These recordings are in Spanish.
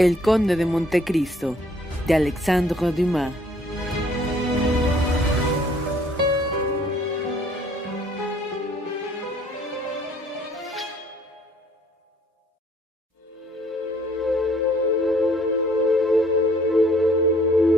El Conde de Montecristo, de Alexandre Dumas.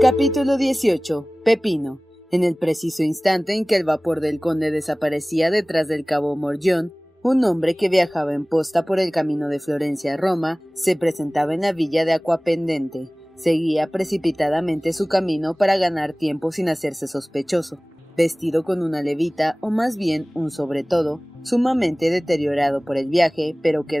Capítulo 18. Pepino. En el preciso instante en que el vapor del conde desaparecía detrás del cabo Morllón, un hombre que viajaba en posta por el camino de Florencia a Roma se presentaba en la villa de Aquapendente. Seguía precipitadamente su camino para ganar tiempo sin hacerse sospechoso, vestido con una levita, o más bien un sobre todo, sumamente deteriorado por el viaje, pero que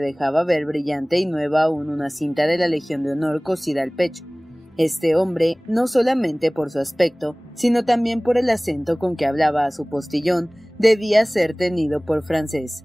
dejaba ver brillante y nueva aún una cinta de la Legión de Honor cosida al pecho. Este hombre, no solamente por su aspecto, sino también por el acento con que hablaba a su postillón, debía ser tenido por francés,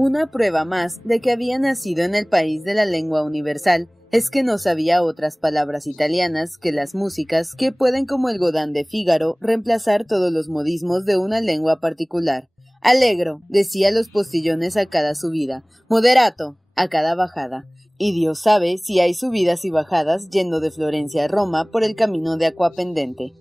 una prueba más de que había nacido en el país de la lengua universal es que no sabía otras palabras italianas que las músicas que pueden como el Godán de Fígaro reemplazar todos los modismos de una lengua particular. Alegro, decía los postillones a cada subida, moderato, a cada bajada. Y Dios sabe si hay subidas y bajadas yendo de Florencia a Roma por el camino de Aquapendente.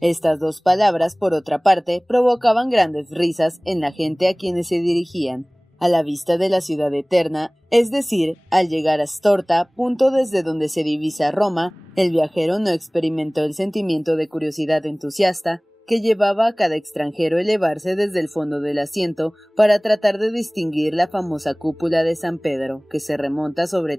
Estas dos palabras, por otra parte, provocaban grandes risas en la gente a quienes se dirigían a la vista de la ciudad eterna, es decir, al llegar a Storta, punto desde donde se divisa Roma, el viajero no experimentó el sentimiento de curiosidad entusiasta que llevaba a cada extranjero elevarse desde el fondo del asiento para tratar de distinguir la famosa cúpula de San Pedro, que se remonta sobre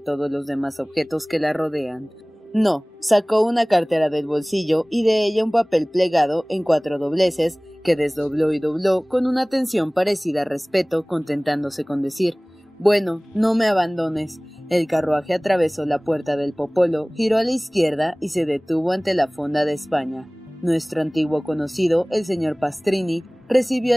todos los demás objetos que la rodean. No, sacó una cartera del bolsillo y de ella un papel plegado en cuatro dobleces que desdobló y dobló con una tensión parecida a respeto, contentándose con decir Bueno, no me abandones. El carruaje atravesó la puerta del Popolo, giró a la izquierda y se detuvo ante la fonda de España. Nuestro antiguo conocido, el señor Pastrini, recibió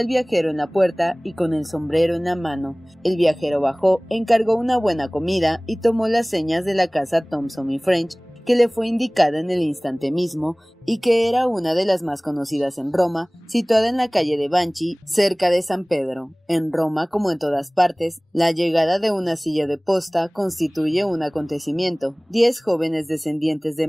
al viajero en la puerta y con el sombrero en la mano. El viajero bajó, encargó una buena comida y tomó las señas de la casa Thompson y French, que le fue indicada en el instante mismo y que era una de las más conocidas en Roma, situada en la calle de Banchi, cerca de San Pedro. En Roma, como en todas partes, la llegada de una silla de posta constituye un acontecimiento. Diez jóvenes descendientes de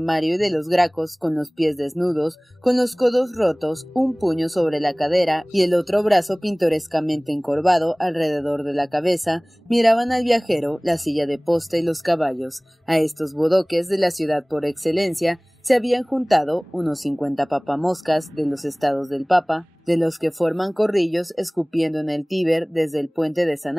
Mario y de los Gracos, con los pies desnudos, con los codos rotos, un puño sobre la cadera y el otro brazo pintorescamente encorvado alrededor de la cabeza, miraban al viajero, la silla de posta y los caballos. A estos bodoques de la ciudad por excelencia, se habían juntado unos cincuenta papamoscas de los estados del Papa, de los que forman corrillos escupiendo en el Tíber desde el puente de San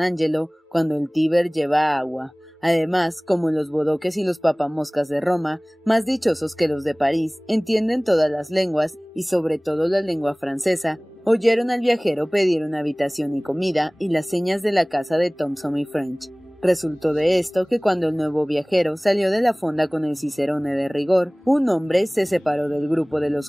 Angelo cuando el Tíber lleva agua. Además, como los bodoques y los papamoscas de Roma, más dichosos que los de París, entienden todas las lenguas y sobre todo la lengua francesa, oyeron al viajero pedir una habitación y comida y las señas de la casa de Thompson y French. Resultó de esto que cuando el nuevo viajero salió de la fonda con el cicerone de rigor, un hombre se separó del grupo de los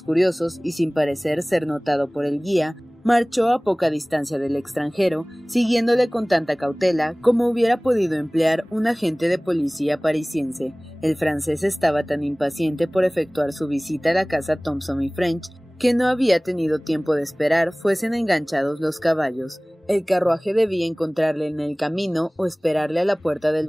curiosos y sin parecer ser notado por el guía, marchó a poca distancia del extranjero, siguiéndole con tanta cautela como hubiera podido emplear un agente de policía parisiense. El francés estaba tan impaciente por efectuar su visita a la casa Thompson y French que no había tenido tiempo de esperar fuesen enganchados los caballos. El carruaje debía encontrarle en el camino o esperarle a la puerta del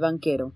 banquero.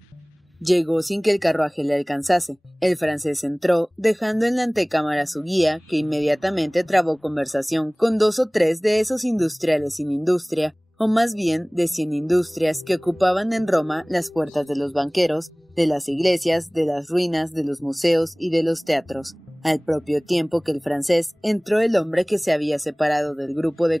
Llegó sin que el carruaje le alcanzase. El francés entró, dejando en la antecámara a su guía, que inmediatamente trabó conversación con dos o tres de esos industriales sin industria, o más bien de cien industrias que ocupaban en Roma las puertas de los banqueros, de las iglesias, de las ruinas, de los museos y de los teatros. Al propio tiempo que el francés entró el hombre que se había separado del grupo de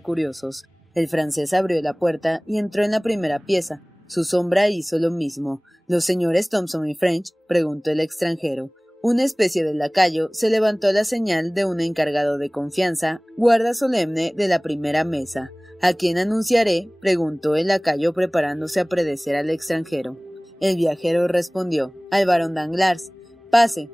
curiosos. El francés abrió la puerta y entró en la primera pieza. Su sombra hizo lo mismo. ¿Los señores Thompson y French? preguntó el extranjero. Una especie de lacayo se levantó a la señal de un encargado de confianza, guarda solemne de la primera mesa. ¿A quién anunciaré? preguntó el lacayo preparándose a predecer al extranjero. El viajero respondió al barón Danglars. Pase,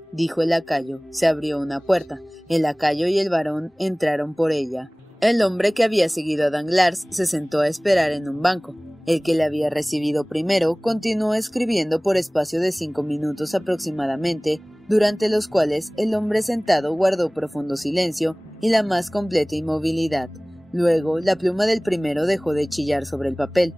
dijo el lacayo. Se abrió una puerta. El lacayo y el barón entraron por ella. El hombre que había seguido a Danglars se sentó a esperar en un banco. El que le había recibido primero continuó escribiendo por espacio de cinco minutos aproximadamente, durante los cuales el hombre sentado guardó profundo silencio y la más completa inmovilidad. Luego la pluma del primero dejó de chillar sobre el papel,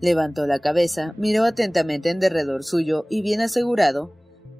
levantó la cabeza, miró atentamente en derredor suyo y bien asegurado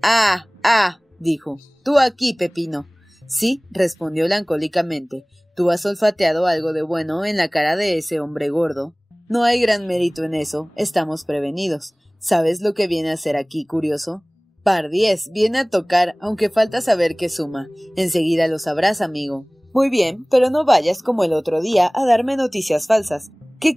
Ah. ah. dijo. Tú aquí, Pepino. Sí, respondió lancólicamente. Tú has olfateado algo de bueno en la cara de ese hombre gordo. No hay gran mérito en eso, estamos prevenidos. ¿Sabes lo que viene a ser aquí, curioso? Par diez, viene a tocar, aunque falta saber qué suma. Enseguida lo sabrás, amigo. Muy bien, pero no vayas como el otro día a darme noticias falsas. ¿Qué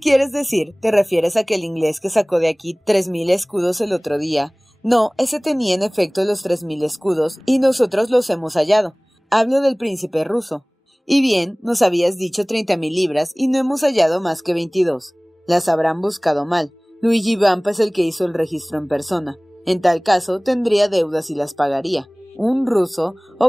quieres decir? ¿Te refieres a que el inglés que sacó de aquí tres mil escudos el otro día? No, ese tenía en efecto los tres mil escudos, y nosotros los hemos hallado. Hablo del príncipe ruso. Y bien, nos habías dicho treinta mil libras, y no hemos hallado más que veintidós. Las habrán buscado mal. Luigi Vampa es el que hizo el registro en persona. En tal caso, tendría deudas y las pagaría. Un ruso o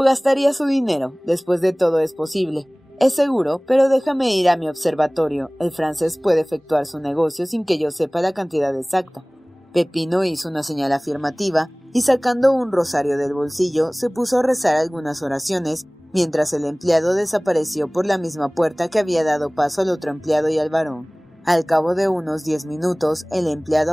gastaría su dinero. Después de todo es posible. Es seguro, pero déjame ir a mi observatorio. El francés puede efectuar su negocio sin que yo sepa la cantidad exacta. Pepino hizo una señal afirmativa y sacando un rosario del bolsillo se puso a rezar algunas oraciones mientras el empleado desapareció por la misma puerta que había dado paso al otro empleado y al varón. Al cabo de unos diez minutos, el empleado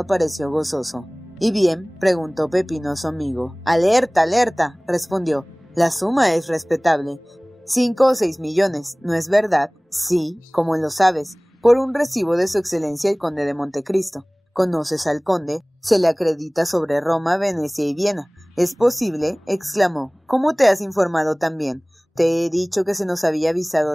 apareció gozoso. ¿Y bien? preguntó Pepino a su amigo. Alerta, alerta, respondió. La suma es respetable. Cinco o seis millones, ¿no es verdad? Sí, como lo sabes, por un recibo de su excelencia el conde de Montecristo. ¿Conoces al conde? Se le acredita sobre Roma, Venecia y Viena. ¿Es posible? exclamó. ¿Cómo te has informado también? Te he dicho que se nos había avisado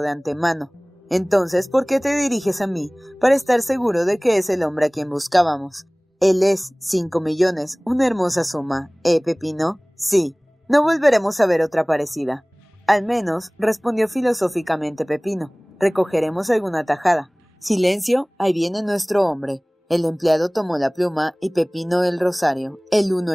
de antemano. Entonces, ¿por qué te diriges a mí? Para estar seguro de que es el hombre a quien buscábamos. Él es cinco millones, una hermosa suma. ¿Eh, Pepino? Sí. No volveremos a ver otra parecida. Al menos, respondió filosóficamente Pepino. Recogeremos alguna tajada. Silencio, ahí viene nuestro hombre. El empleado tomó la pluma y Pepino el rosario. El uno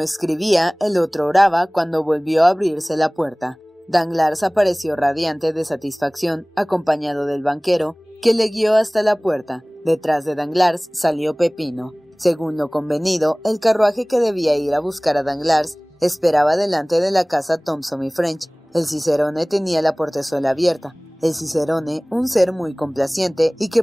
escribía, el otro oraba cuando volvió a abrirse la puerta. Danglars apareció radiante de satisfacción, acompañado del banquero, que le guió hasta la puerta. Detrás de Danglars salió Pepino. Según lo convenido, el carruaje que debía ir a buscar a Danglars esperaba delante de la casa Thompson y French. El Cicerone tenía la portezuela abierta. El Cicerone, un ser muy complaciente y que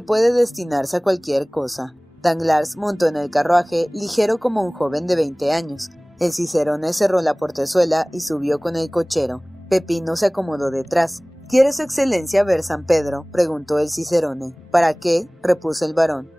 puede destinarse a cualquier cosa. Danglars montó en el carruaje, ligero como un joven de veinte años. El Cicerone cerró la portezuela y subió con el cochero. Pepino se acomodó detrás. ¿Quiere su excelencia ver San Pedro? preguntó el Cicerone. ¿Para qué? repuso el varón.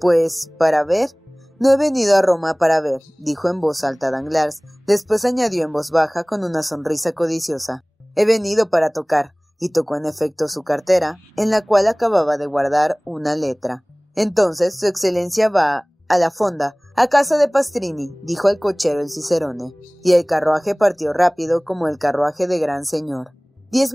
Pues para ver. No he venido a Roma para ver, dijo en voz alta Danglars. Después añadió en voz baja con una sonrisa codiciosa. He venido para tocar, y tocó en efecto su cartera, en la cual acababa de guardar una letra. Entonces, su excelencia va a la fonda, a casa de Pastrini, dijo el cochero el Cicerone, y el carruaje partió rápido como el carruaje de gran señor. Diez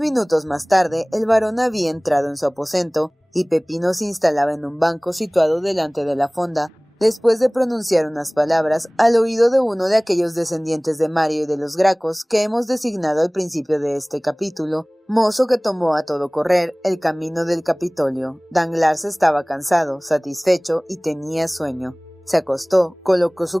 minutos más tarde, el varón había entrado en su aposento, y Pepino se instalaba en un banco situado delante de la fonda, después de pronunciar unas palabras al oído de uno de aquellos descendientes de Mario y de los Gracos que hemos designado al principio de este capítulo, mozo que tomó a todo correr el camino del Capitolio. Danglars estaba cansado, satisfecho y tenía sueño. Se acostó, colocó su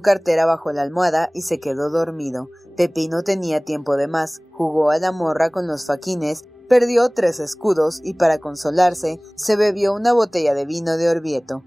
cartera bajo la almohada y se quedó dormido. Pepino tenía tiempo de más, jugó a la morra con los faquines, perdió tres escudos y para consolarse se bebió una botella de vino de Orvieto.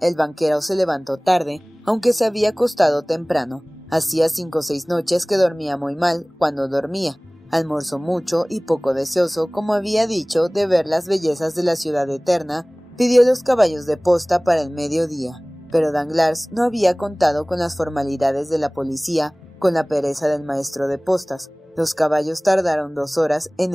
El banquero se levantó tarde, aunque se había acostado temprano. Hacía cinco o seis noches que dormía muy mal cuando dormía. Almorzó mucho y poco deseoso, como había dicho, de ver las bellezas de la ciudad eterna, pidió los caballos de posta para el mediodía pero Danglars no había contado con las formalidades de la policía, con la pereza del maestro de postas. Los caballos tardaron dos horas en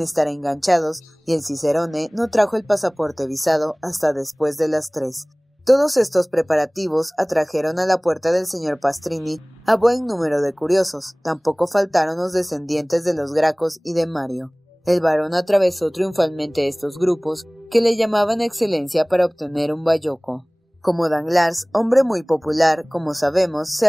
estar enganchados y el Cicerone no trajo el pasaporte visado hasta después de las tres. Todos estos preparativos atrajeron a la puerta del señor Pastrini a buen número de curiosos. Tampoco faltaron los descendientes de los Gracos y de Mario. El varón atravesó triunfalmente estos grupos, que le llamaban excelencia para obtener un bayoco. Como Danglars, hombre muy popular, como sabemos, se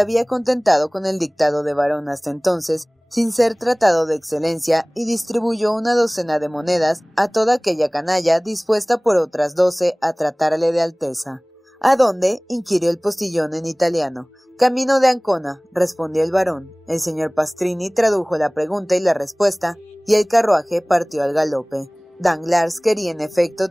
había contentado con el dictado de varón hasta entonces, sin ser tratado de excelencia, y distribuyó una docena de monedas a toda aquella canalla dispuesta por otras doce a tratarle de alteza. ¿A dónde? inquirió el postillón en italiano. Camino de Ancona, respondió el varón. El señor Pastrini tradujo la pregunta y la respuesta, y el carruaje partió al galope. Danglars quería en efecto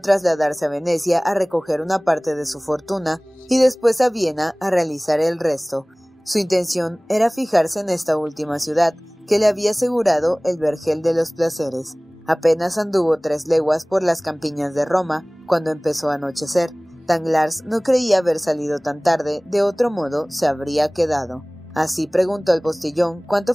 trasladarse a Venecia a recoger una parte de su fortuna y después a Viena a realizar el resto. Su intención era fijarse en esta última ciudad, que le había asegurado el vergel de los placeres. Apenas anduvo tres leguas por las campiñas de Roma cuando empezó a anochecer. Danglars no creía haber salido tan tarde, de otro modo se habría quedado. Así preguntó al postillón cuánto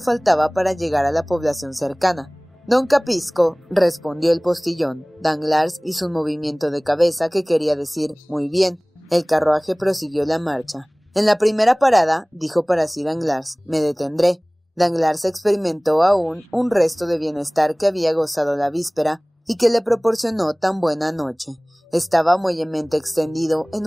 faltaba para llegar a la población cercana. Don Capisco, respondió el postillón. Danglars hizo un movimiento de cabeza que quería decir muy bien. El carruaje prosiguió la marcha. En la primera parada, dijo para sí Danglars, me detendré. Danglars experimentó aún un resto de bienestar que había gozado la víspera y que le proporcionó tan buena noche. Estaba muellemente extendido en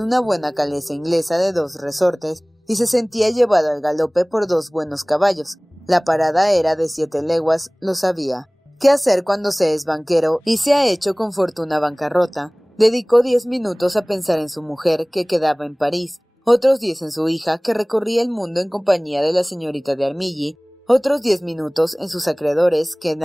una buena caleza inglesa de dos resortes y se sentía llevado al galope por dos buenos caballos. La parada era de siete leguas, lo sabía qué hacer cuando se es banquero y se ha hecho con fortuna bancarrota. Dedicó diez minutos a pensar en su mujer, que quedaba en París, otros diez en su hija, que recorría el mundo en compañía de la señorita de Armilly, otros diez minutos en sus acreedores, que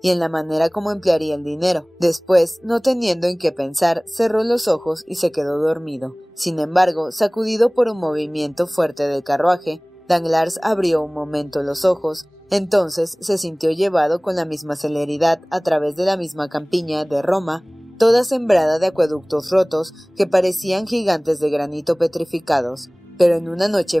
y en la manera como emplearía el dinero. Después, no teniendo en qué pensar, cerró los ojos y se quedó dormido. Sin embargo, sacudido por un movimiento fuerte del carruaje, Danglars abrió un momento los ojos, entonces se sintió llevado con la misma celeridad a través de la misma campiña de Roma, toda sembrada de acueductos rotos que parecían gigantes de granito petrificados. Pero en una noche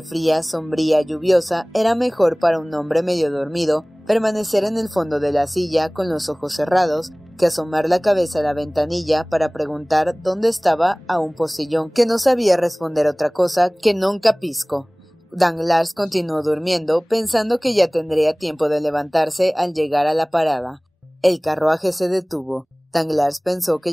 fría, sombría, lluviosa, era mejor para un hombre medio dormido permanecer en el fondo de la silla con los ojos cerrados que asomar la cabeza a la ventanilla para preguntar dónde estaba a un postillón que no sabía responder otra cosa que non capisco. Danglars continuó durmiendo, pensando que ya tendría tiempo de levantarse al llegar a la parada. El carruaje se detuvo. Danglars pensó que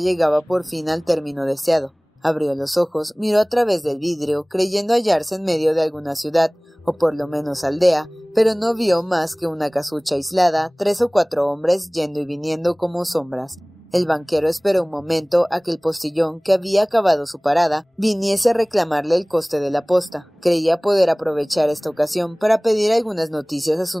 llegaba por fin al término deseado. Abrió los ojos, miró a través del vidrio, creyendo hallarse en medio de alguna ciudad, o por lo menos aldea, pero no vio más que una casucha aislada, tres o cuatro hombres yendo y viniendo como sombras. El banquero esperó un momento a que el postillón, que había acabado su parada, viniese a reclamarle el coste de la posta. Creía poder aprovechar esta ocasión para pedir algunas noticias a su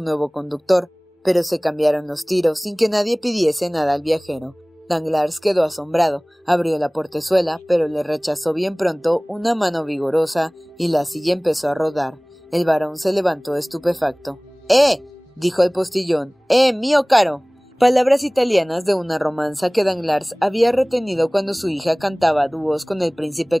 nuevo conductor, pero se cambiaron los tiros sin que nadie pidiese nada al viajero. Danglars quedó asombrado, abrió la portezuela, pero le rechazó bien pronto una mano vigorosa y la silla empezó a rodar. El varón se levantó estupefacto. ¡Eh! dijo el postillón. ¡Eh, mío caro! Palabras italianas de una romanza que Danglars había retenido cuando su hija cantaba dúos con el príncipe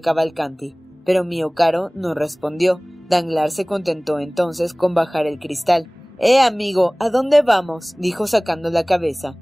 Cavalcanti. Pero Mio Caro no respondió. Danglars se contentó entonces con bajar el cristal. Eh, amigo, ¿a dónde vamos? dijo sacando la cabeza.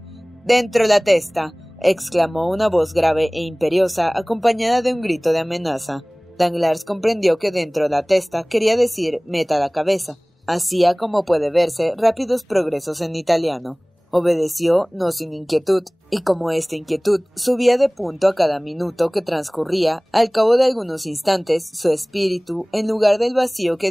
Dentro la testa. exclamó una voz grave e imperiosa, acompañada de un grito de amenaza. Danglars comprendió que dentro la testa quería decir meta la cabeza. Hacía, como puede verse, rápidos progresos en italiano. Obedeció, no sin inquietud, y como esta inquietud subía de punto a cada minuto que transcurría, al cabo de algunos instantes, su espíritu, en lugar del vacío que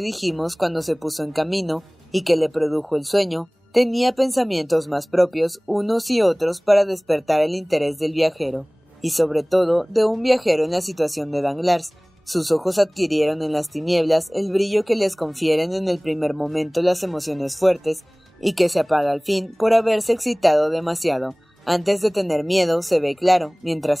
dijimos cuando se puso en camino, y que le produjo el sueño, tenía pensamientos más propios unos y otros para despertar el interés del viajero, y sobre todo de un viajero en la situación de Danglars. Sus ojos adquirieron en las tinieblas el brillo que les confieren en el primer momento las emociones fuertes, y que se apaga al fin por haberse excitado demasiado. Antes de tener miedo se ve claro, mientras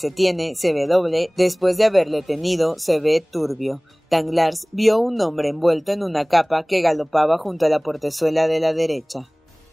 se tiene se ve doble, después de haberle tenido se ve turbio. Danglars vio un hombre envuelto en una capa que galopaba junto a la portezuela de la derecha.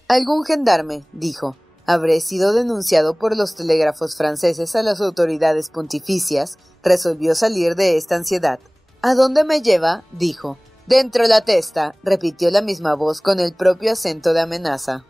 Algún gendarme, dijo. Habré sido denunciado por los telégrafos franceses a las autoridades pontificias. Resolvió salir de esta ansiedad. ¿A dónde me lleva? dijo. Dentro la testa, repitió la misma voz con el propio acento de amenaza.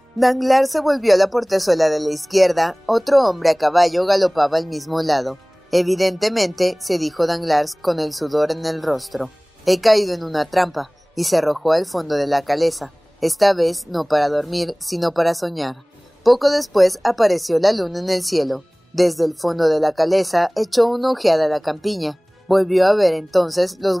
Danglars se volvió a la portezuela de la izquierda, otro hombre a caballo galopaba al mismo lado. Evidentemente, se dijo Danglars con el sudor en el rostro, he caído en una trampa, y se arrojó al fondo de la caleza, esta vez no para dormir, sino para soñar. Poco después apareció la luna en el cielo. Desde el fondo de la caleza echó una ojeada a la campiña, Volvió a ver entonces los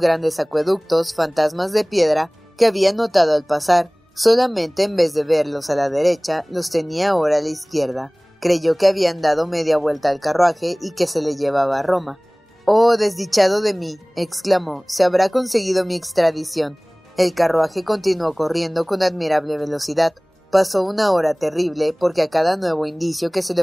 grandes acueductos, fantasmas de piedra, que había notado al pasar, solamente en vez de verlos a la derecha, los tenía ahora a la izquierda. Creyó que habían dado media vuelta al carruaje y que se le llevaba a Roma. Oh, desdichado de mí, exclamó, se habrá conseguido mi extradición. El carruaje continuó corriendo con admirable velocidad. Pasó una hora terrible porque a cada nuevo indicio que se le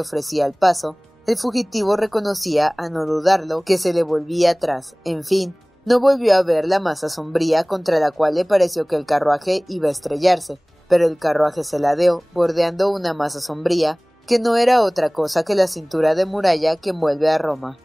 ofrecía al paso, el fugitivo reconocía, a no dudarlo, que se le volvía atrás. En fin, no volvió a ver la masa sombría contra la cual le pareció que el carruaje iba a estrellarse, pero el carruaje se ladeó, bordeando una masa sombría, que no era otra cosa que la cintura de muralla que envuelve a Roma.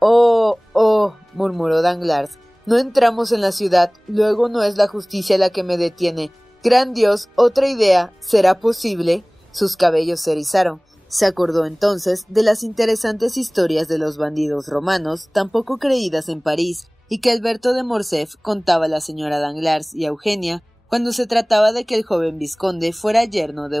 Oh, oh, murmuró Danglars, no entramos en la ciudad, luego no es la justicia la que me detiene. Gran Dios, otra idea, ¿será posible? Sus cabellos se erizaron. Se acordó entonces de las interesantes historias de los bandidos romanos, tan poco creídas en París, y que Alberto de Morcerf contaba a la señora Danglars y a Eugenia cuando se trataba de que el joven vizconde fuera yerno de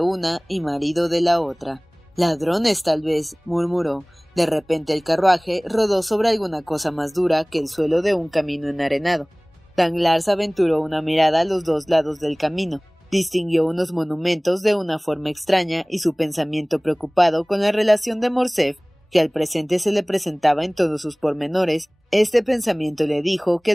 una y marido de la otra. Ladrones tal vez, murmuró. De repente el carruaje rodó sobre alguna cosa más dura que el suelo de un camino enarenado. Danglars aventuró una mirada a los dos lados del camino. Distinguió unos monumentos de una forma extraña y su pensamiento preocupado con la relación de Morcerf, que al presente se le presentaba en todos sus pormenores, este pensamiento le dijo que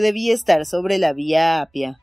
debía estar sobre la vía Apia.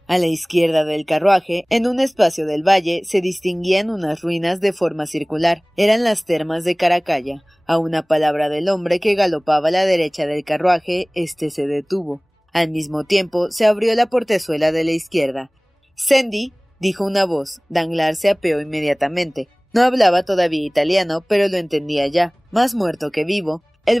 A la izquierda del carruaje, en un espacio del valle, se distinguían unas ruinas de forma circular. Eran las termas de Caracalla. A una palabra del hombre que galopaba a la derecha del carruaje, éste se detuvo. Al mismo tiempo se abrió la portezuela de la izquierda. Sandy, dijo una voz. Danglars se apeó inmediatamente. No hablaba todavía italiano, pero lo entendía ya, más muerto que vivo. El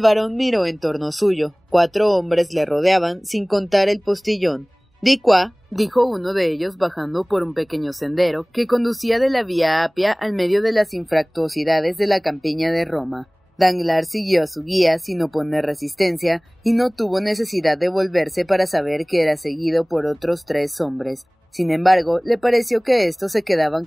varón miró en torno suyo. Cuatro hombres le rodeaban, sin contar el postillón. Di qua, dijo uno de ellos bajando por un pequeño sendero que conducía de la vía Apia al medio de las infractuosidades de la campiña de Roma. Danglars siguió a su guía sin oponer resistencia y no tuvo necesidad de volverse para saber que era seguido por otros tres hombres. Sin embargo, le pareció que estos se quedaban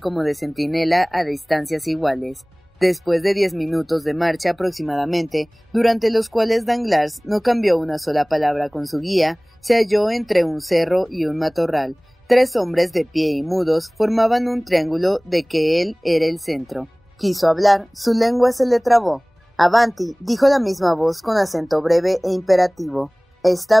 como de centinela a distancias iguales. Después de diez minutos de marcha aproximadamente, durante los cuales Danglars no cambió una sola palabra con su guía, se halló entre un cerro y un matorral. Tres hombres de pie y mudos formaban un triángulo de que él era el centro. Quiso hablar, su lengua se le trabó. Avanti, dijo la misma voz con acento breve e imperativo. Esta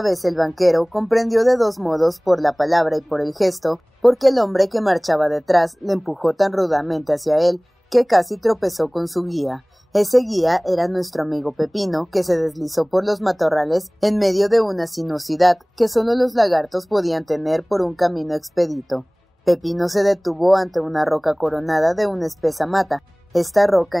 vez el banquero comprendió de dos modos por la palabra y por el gesto, porque el hombre que marchaba detrás le empujó tan rudamente hacia él que casi tropezó con su guía. Ese guía era nuestro amigo Pepino, que se deslizó por los matorrales en medio de una sinuosidad que solo los lagartos podían tener por un camino expedito. Pepino se detuvo ante una roca coronada de una espesa mata, esta roca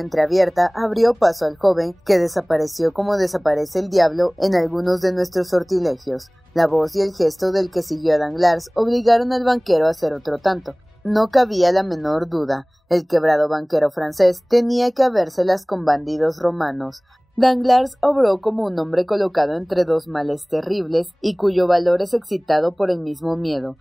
entreabierta abrió paso al joven, que desapareció como desaparece el diablo en algunos de nuestros sortilegios. La voz y el gesto del que siguió a Danglars obligaron al banquero a hacer otro tanto. No cabía la menor duda. El quebrado banquero francés tenía que habérselas con bandidos romanos. Danglars obró como un hombre colocado entre dos males terribles y cuyo valor es excitado por el mismo miedo,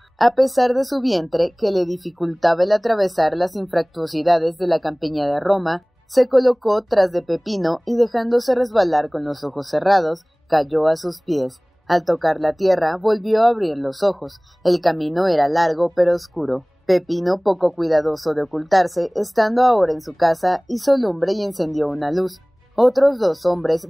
a pesar de su vientre que le dificultaba el atravesar las infractuosidades de la campiña de Roma, se colocó tras de Pepino y dejándose resbalar con los ojos cerrados, cayó a sus pies. Al tocar la tierra, volvió a abrir los ojos. El camino era largo pero oscuro. Pepino, poco cuidadoso de ocultarse, estando ahora en su casa, hizo lumbre y encendió una luz. Otros dos hombres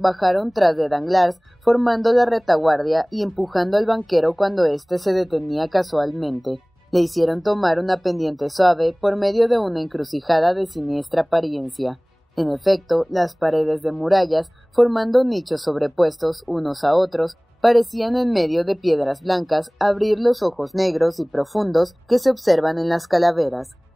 bajaron tras de Danglars, formando la retaguardia y empujando al banquero cuando éste se detenía casualmente. Le hicieron tomar una pendiente suave por medio de una encrucijada de siniestra apariencia. En efecto, las paredes de murallas, formando nichos sobrepuestos unos a otros, parecían en medio de piedras blancas abrir los ojos negros y profundos que se observan en las calaveras.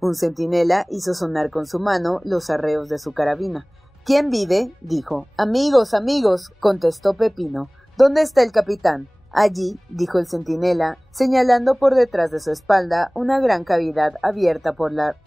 Un centinela hizo sonar con su mano los arreos de su carabina. ¿Quién vive? dijo. Amigos, amigos, contestó Pepino. ¿Dónde está el capitán? Allí, dijo el centinela, señalando por detrás de su espalda una gran cavidad abierta,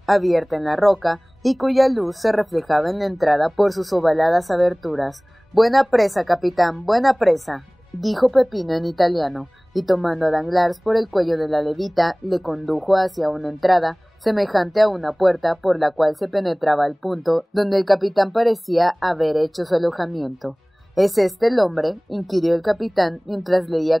abierta en la roca y cuya luz se reflejaba en la entrada por sus ovaladas aberturas. Buena presa, capitán, buena presa, dijo Pepino en italiano, y tomando a Danglars por el cuello de la levita, le condujo hacia una entrada semejante a una puerta por la cual se penetraba al punto donde el capitán parecía haber hecho su alojamiento. ¿Es este el hombre? inquirió el capitán mientras leía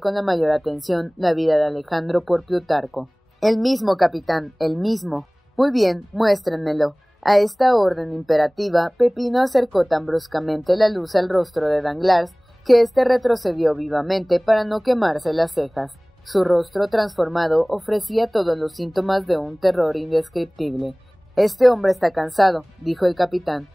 con la mayor atención la vida de Alejandro por Plutarco. El mismo, capitán, el mismo. Muy bien, muéstrenmelo. A esta orden imperativa, Pepino acercó tan bruscamente la luz al rostro de Danglars que éste retrocedió vivamente para no quemarse las cejas. Su rostro transformado ofrecía todos los síntomas de un terror indescriptible. Este hombre está cansado, dijo el capitán.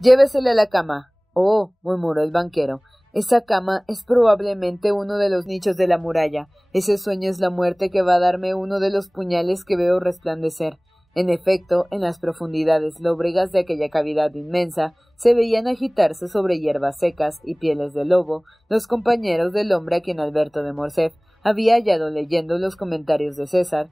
Llévesele a la cama. Oh, murmuró el banquero. Esa cama es probablemente uno de los nichos de la muralla. Ese sueño es la muerte que va a darme uno de los puñales que veo resplandecer. En efecto, en las profundidades lóbregas de aquella cavidad inmensa se veían agitarse sobre hierbas secas y pieles de lobo los compañeros del hombre a quien Alberto de Morcerf había hallado leyendo los comentarios de César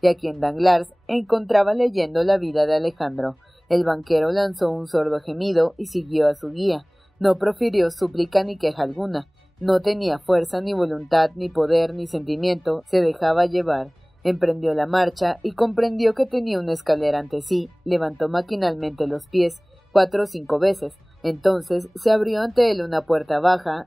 y a quien Danglars encontraba leyendo la vida de Alejandro. El banquero lanzó un sordo gemido y siguió a su guía. No profirió súplica ni queja alguna. No tenía fuerza ni voluntad ni poder ni sentimiento. Se dejaba llevar. Emprendió la marcha y comprendió que tenía una escalera ante sí, levantó maquinalmente los pies cuatro o cinco veces, entonces se abrió ante él una puerta baja,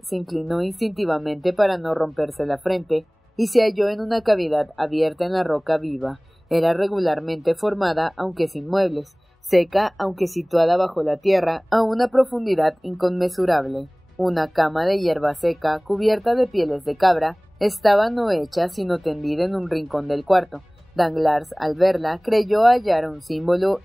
se inclinó instintivamente para no romperse la frente, y se halló en una cavidad abierta en la roca viva. Era regularmente formada, aunque sin muebles, seca, aunque situada bajo la tierra, a una profundidad inconmensurable. Una cama de hierba seca, cubierta de pieles de cabra, estaba no hecha sino tendida en un rincón del cuarto. Danglars, al verla, creyó hallar un símbolo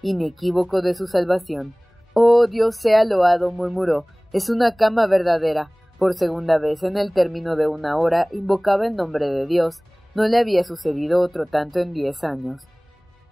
inequívoco de su salvación. Oh, Dios sea loado, murmuró. Es una cama verdadera. Por segunda vez en el término de una hora invocaba el nombre de Dios. No le había sucedido otro tanto en diez años.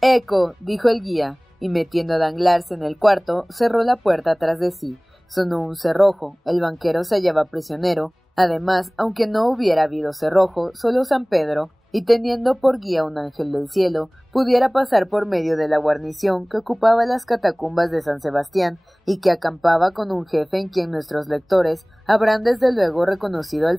Eco, dijo el guía, y metiendo a Danglars en el cuarto, cerró la puerta tras de sí. Sonó un cerrojo. El banquero se hallaba prisionero, Además, aunque no hubiera habido cerrojo, solo San Pedro, y teniendo por guía un ángel del cielo, pudiera pasar por medio de la guarnición que ocupaba las catacumbas de San Sebastián y que acampaba con un jefe en quien nuestros lectores habrán desde luego reconocido al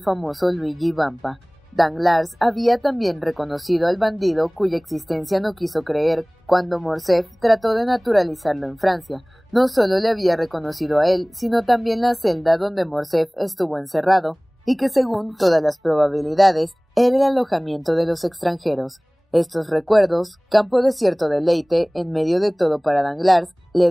famoso Luigi Vampa. Danglars había también reconocido al bandido cuya existencia no quiso creer cuando Morcerf trató de naturalizarlo en Francia. No solo le había reconocido a él, sino también la celda donde Morcerf estuvo encerrado, y que según todas las probabilidades era el alojamiento de los extranjeros. Estos recuerdos, campo de cierto deleite en medio de todo para Danglars, le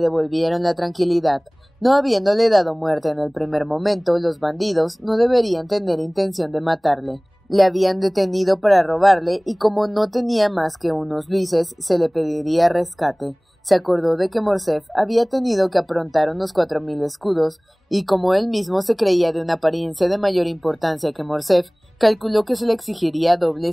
devolvieron la tranquilidad. No habiéndole dado muerte en el primer momento, los bandidos no deberían tener intención de matarle. Le habían detenido para robarle y como no tenía más que unos luises, se le pediría rescate. Se acordó de que Morcerf había tenido que aprontar unos cuatro mil escudos, y como él mismo se creía de una apariencia de mayor importancia que Morcerf, calculó que se le exigiría doble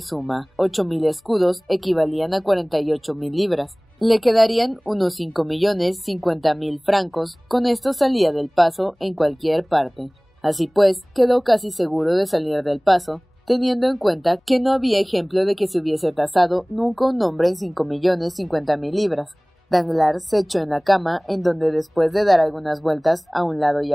suma. Ocho mil escudos equivalían a cuarenta y ocho mil libras. Le quedarían unos cinco millones cincuenta mil francos. Con esto salía del paso en cualquier parte. Así pues, quedó casi seguro de salir del paso, teniendo en cuenta que no había ejemplo de que se hubiese tasado nunca un hombre en cinco millones cincuenta mil libras. Danglars se echó en la cama, en donde después de dar algunas vueltas a un lado y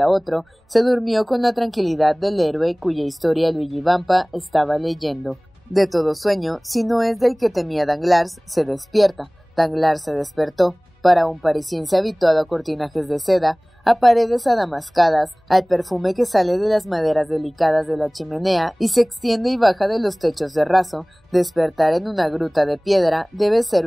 a otro, se durmió con la tranquilidad del héroe cuya historia Luigi Vampa estaba leyendo. De todo sueño, si no es del que temía Danglars, se despierta. Danglars se despertó. Para un parisiense habituado a cortinajes de seda, a paredes adamascadas, al perfume que sale de las maderas delicadas de la chimenea y se extiende y baja de los techos de raso, despertar en una gruta de piedra debe ser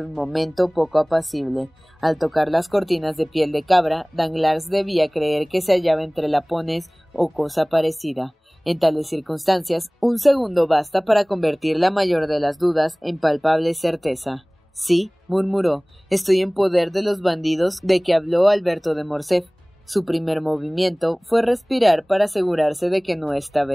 un momento poco apacible. Al tocar las cortinas de piel de cabra, Danglars debía creer que se hallaba entre lapones o cosa parecida. En tales circunstancias, un segundo basta para convertir la mayor de las dudas en palpable certeza. Sí, murmuró, estoy en poder de los bandidos de que habló Alberto de Morcerf. Su primer movimiento fue respirar para asegurarse de que no estaba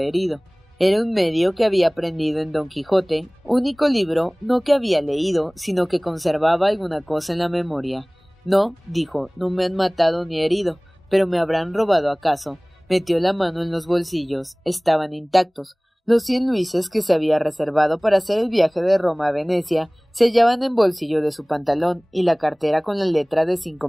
herido. Era un medio que había aprendido en Don Quijote, único libro no que había leído, sino que conservaba alguna cosa en la memoria. No, dijo, no me han matado ni herido, pero me habrán robado acaso. Metió la mano en los bolsillos. Estaban intactos. Los cien luises que se había reservado para hacer el viaje de Roma a Venecia se hallaban en bolsillo de su pantalón y la cartera con la letra de cinco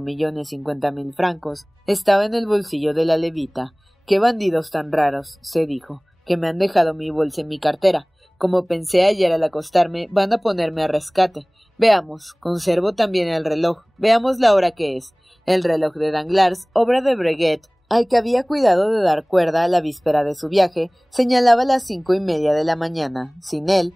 millones cincuenta mil francos estaba en el bolsillo de la levita. Qué bandidos tan raros, se dijo, que me han dejado mi bolsa en mi cartera. Como pensé ayer al acostarme, van a ponerme a rescate. Veamos, conservo también el reloj. Veamos la hora que es. El reloj de Danglars, obra de Breguet, al que había cuidado de dar cuerda a la víspera de su viaje, señalaba las cinco y media de la mañana. Sin él,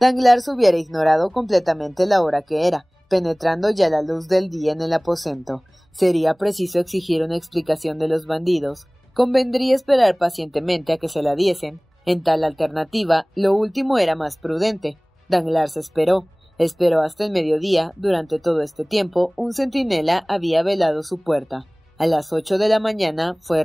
Danglars hubiera ignorado completamente la hora que era, penetrando ya la luz del día en el aposento. Sería preciso exigir una explicación de los bandidos. Convendría esperar pacientemente a que se la diesen. En tal alternativa, lo último era más prudente. Danglars esperó. Esperó hasta el mediodía. Durante todo este tiempo, un centinela había velado su puerta. A las ocho de la mañana fue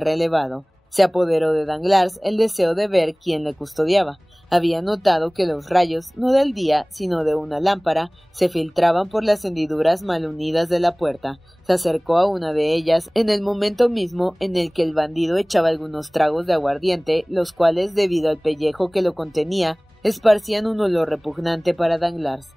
relevado. Se apoderó de Danglars el deseo de ver quién le custodiaba. Había notado que los rayos, no del día, sino de una lámpara, se filtraban por las hendiduras mal unidas de la puerta. Se acercó a una de ellas en el momento mismo en el que el bandido echaba algunos tragos de aguardiente, los cuales, debido al pellejo que lo contenía, esparcían un olor repugnante para Danglars.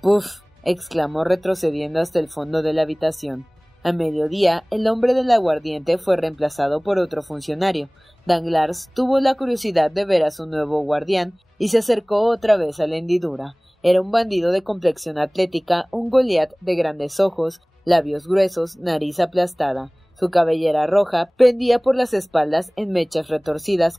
Puf. exclamó retrocediendo hasta el fondo de la habitación. A mediodía, el hombre del aguardiente fue reemplazado por otro funcionario. Danglars tuvo la curiosidad de ver a su nuevo guardián y se acercó otra vez a la hendidura. Era un bandido de complexión atlética, un Goliat de grandes ojos, labios gruesos, nariz aplastada. Su cabellera roja pendía por las espaldas en mechas retorcidas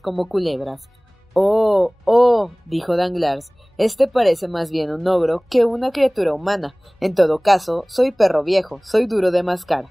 como culebras. Oh, oh, dijo Danglars, este parece más bien un ogro que una criatura humana. En todo caso, soy perro viejo, soy duro de mascar.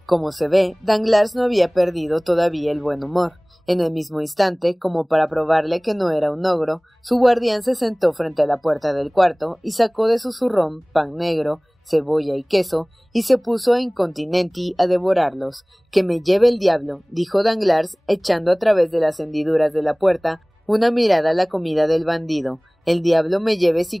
Como se ve, Danglars no había perdido todavía el buen humor. En el mismo instante, como para probarle que no era un ogro, su guardián se sentó frente a la puerta del cuarto y sacó de su zurrón pan negro, cebolla y queso, y se puso incontinenti a devorarlos. Que me lleve el diablo, dijo Danglars, echando a través de las hendiduras de la puerta una mirada a la comida del bandido. El diablo me lleve si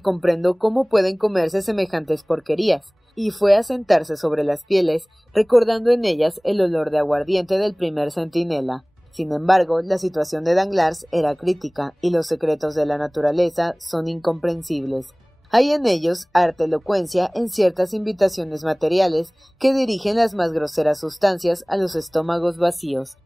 comprendo cómo pueden comerse semejantes porquerías. Y fue a sentarse sobre las pieles, recordando en ellas el olor de aguardiente del primer centinela. Sin embargo, la situación de Danglars era crítica, y los secretos de la naturaleza son incomprensibles. Hay en ellos arte elocuencia en ciertas invitaciones materiales que dirigen las más groseras sustancias a los estómagos vacíos.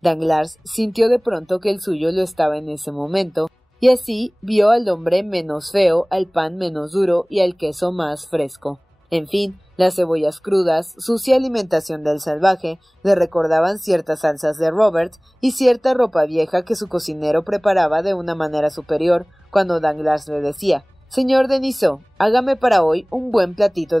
Danglars sintió de pronto que el suyo lo estaba en ese momento, y así vio al hombre menos feo, al pan menos duro y al queso más fresco. En fin, las cebollas crudas, sucia alimentación del salvaje, le recordaban ciertas salsas de Robert y cierta ropa vieja que su cocinero preparaba de una manera superior cuando Danglars le decía Señor Denisot, hágame para hoy un buen platito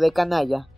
de canalla.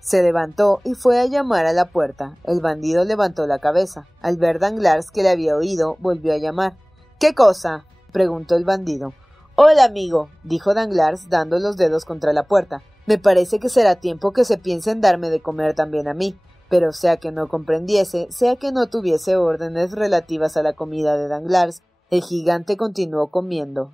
Se levantó y fue a llamar a la puerta. El bandido levantó la cabeza. Al ver Danglars que le había oído, volvió a llamar. ¿Qué cosa? preguntó el bandido. Hola, amigo, dijo Danglars, dando los dedos contra la puerta. Me parece que será tiempo que se piense en darme de comer también a mí. Pero sea que no comprendiese, sea que no tuviese órdenes relativas a la comida de Danglars, el gigante continuó comiendo.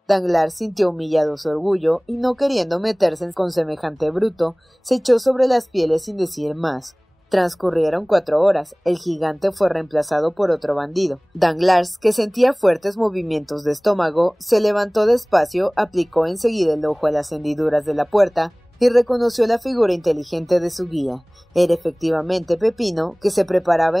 Danglars sintió humillado su orgullo y no queriendo meterse con semejante bruto, se echó sobre las pieles sin decir más. Transcurrieron cuatro horas. El gigante fue reemplazado por otro bandido. Danglars, que sentía fuertes movimientos de estómago, se levantó despacio, aplicó enseguida el ojo a las hendiduras de la puerta, y reconoció la figura inteligente de su guía. Era efectivamente Pepino, que se preparaba a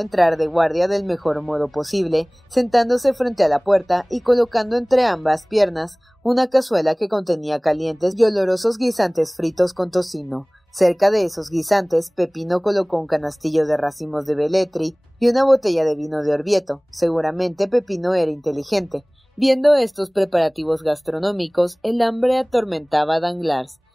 entrar de guardia del mejor modo posible, sentándose frente a la puerta y colocando entre ambas piernas una cazuela que contenía calientes y olorosos guisantes fritos con tocino. Cerca de esos guisantes, Pepino colocó un canastillo de racimos de Beletri y una botella de vino de Orvieto. Seguramente Pepino era inteligente. Viendo estos preparativos gastronómicos, el hambre atormentaba a Danglars.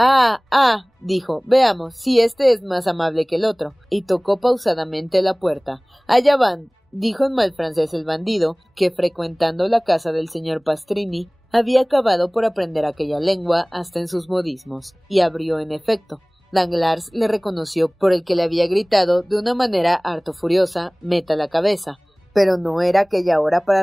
Ah, ah, dijo, veamos si este es más amable que el otro, y tocó pausadamente la puerta. Allá van, dijo en mal francés el bandido, que frecuentando la casa del señor Pastrini, había acabado por aprender aquella lengua hasta en sus modismos, y abrió en efecto. Danglars le reconoció por el que le había gritado de una manera harto furiosa Meta la cabeza, pero no era aquella hora para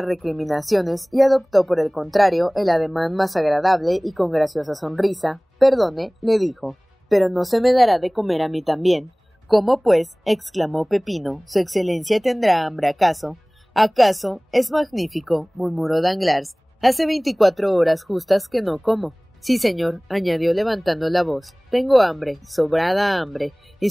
recriminaciones y adoptó por el contrario el ademán más agradable y con graciosa sonrisa. Perdone, le dijo, pero no se me dará de comer a mí también. ¿Cómo pues? exclamó Pepino. ¿Su excelencia tendrá hambre acaso? ¿Acaso? Es magnífico, murmuró Danglars. Hace veinticuatro horas justas que no como. Sí, señor, añadió levantando la voz. Tengo hambre, sobrada hambre, y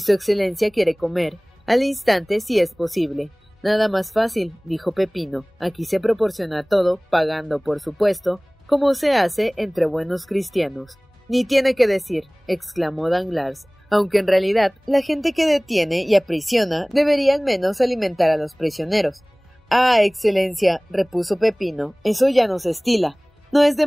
Su Excelencia quiere comer. Al instante, si es posible. Nada más fácil, dijo Pepino. Aquí se proporciona todo, pagando, por supuesto, como se hace entre buenos cristianos. Ni tiene que decir, exclamó Danglars, aunque en realidad la gente que detiene y aprisiona debería al menos alimentar a los prisioneros. Ah, Excelencia, repuso Pepino, eso ya no se estila. No es de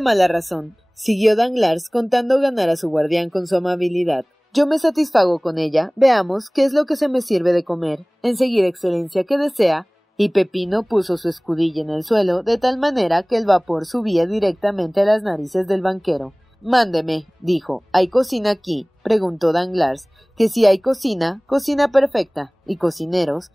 mala razón. Siguió Danglars contando ganar a su guardián con su amabilidad. Yo me satisfago con ella. Veamos qué es lo que se me sirve de comer. Enseguida, Excelencia, ¿qué desea? Y Pepino puso su escudilla en el suelo de tal manera que el vapor subía directamente a las narices del banquero. Mándeme, dijo. ¿Hay cocina aquí? preguntó Danglars. Que si hay cocina, cocina perfecta. Y cocineros,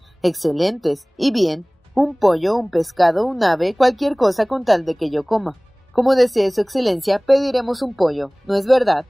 excelentes. Y bien, un pollo, un pescado, un ave, cualquier cosa con tal de que yo coma. Como desee su excelencia, pediremos un pollo, ¿no es verdad?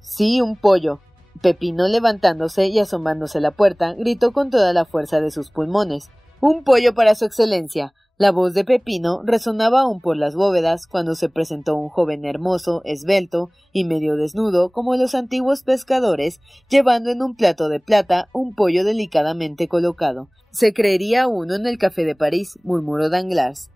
Sí, un pollo. Pepino, levantándose y asomándose a la puerta, gritó con toda la fuerza de sus pulmones. Un pollo para su excelencia. La voz de Pepino resonaba aún por las bóvedas cuando se presentó un joven hermoso, esbelto y medio desnudo como los antiguos pescadores, llevando en un plato de plata un pollo delicadamente colocado. Se creería uno en el café de París, murmuró Danglars.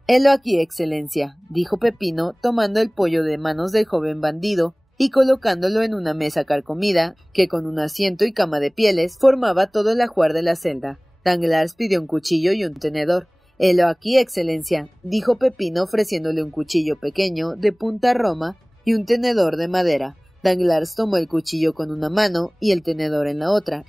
Helo aquí, excelencia, dijo Pepino, tomando el pollo de manos del joven bandido y colocándolo en una mesa carcomida, que con un asiento y cama de pieles formaba todo el ajuar de la celda. Danglars pidió un cuchillo y un tenedor. Helo aquí, excelencia, dijo Pepino ofreciéndole un cuchillo pequeño de punta roma y un tenedor de madera. Danglars tomó el cuchillo con una mano y el tenedor en la otra,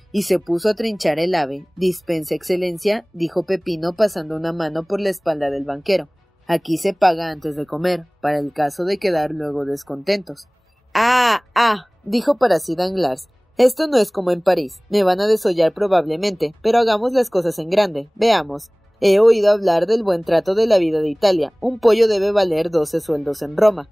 y se puso a trinchar el ave. Dispense, excelencia, dijo Pepino pasando una mano por la espalda del banquero. Aquí se paga antes de comer, para el caso de quedar luego descontentos. Ah, ah, dijo para sí Danglars. Esto no es como en París. Me van a desollar probablemente, pero hagamos las cosas en grande. Veamos. He oído hablar del buen trato de la vida de Italia. Un pollo debe valer doce sueldos en Roma.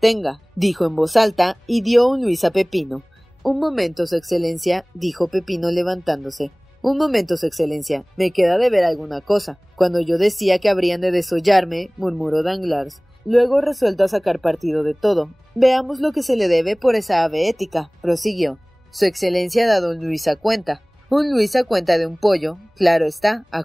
Tenga, dijo en voz alta, y dio un Luis a Pepino. Un momento, Su Excelencia, dijo Pepino levantándose. Un momento, Su Excelencia. Me queda de ver alguna cosa. Cuando yo decía que habrían de desollarme, murmuró Danglars. Luego resuelto a sacar partido de todo. Veamos lo que se le debe por esa ave ética, prosiguió. Su Excelencia ha dado un Luis a cuenta. Un Luis a cuenta de un pollo. Claro está, a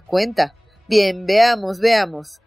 cuenta. Bien, veamos, veamos.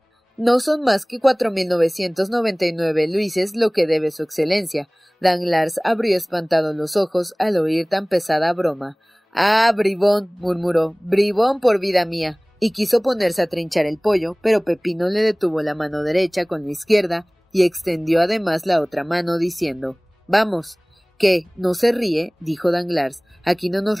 No son más que cuatro mil novecientos noventa y nueve luises lo que debe su excelencia. Danglars abrió espantado los ojos al oír tan pesada broma. Ah, bribón, murmuró, bribón por vida mía. Y quiso ponerse a trinchar el pollo, pero Pepino le detuvo la mano derecha con la izquierda y extendió además la otra mano, diciendo Vamos. ¿Qué? ¿No se ríe? dijo Danglars. Aquí no nos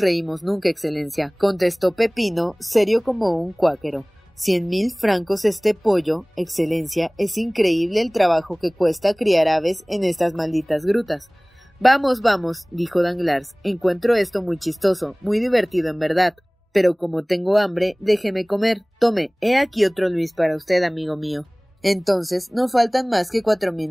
reímos nunca, excelencia, contestó Pepino, serio como un cuáquero. Cien mil francos este pollo, Excelencia, es increíble el trabajo que cuesta criar aves en estas malditas grutas. Vamos, vamos, dijo Danglars, encuentro esto muy chistoso, muy divertido en verdad. Pero como tengo hambre, déjeme comer. Tome, he aquí otro Luis para usted, amigo mío. Entonces no faltan más que cuatro mil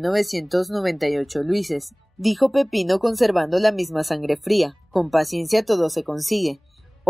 novecientos noventa y ocho Luises, dijo Pepino conservando la misma sangre fría. Con paciencia todo se consigue.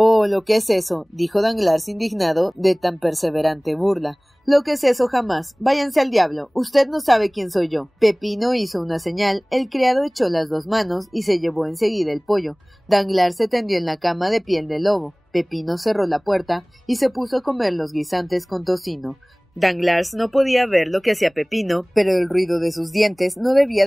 Oh, lo que es eso, dijo Danglars indignado de tan perseverante burla. Lo que es eso jamás. Váyanse al diablo. Usted no sabe quién soy yo. Pepino hizo una señal, el criado echó las dos manos y se llevó enseguida el pollo. Danglars se tendió en la cama de piel de lobo. Pepino cerró la puerta y se puso a comer los guisantes con tocino. Danglars no podía ver lo que hacía Pepino, pero el ruido de sus dientes no debía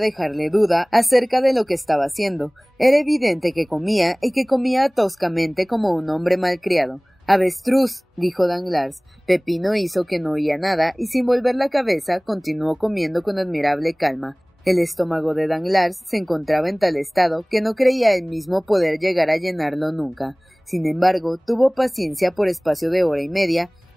dejarle duda acerca de lo que estaba haciendo. Era evidente que comía y que comía toscamente como un hombre malcriado. Avestruz, dijo Danglars. Pepino hizo que no oía nada y sin volver la cabeza continuó comiendo con admirable calma. El estómago de Danglars se encontraba en tal estado que no creía él mismo poder llegar a llenarlo nunca. Sin embargo, tuvo paciencia por espacio de hora y media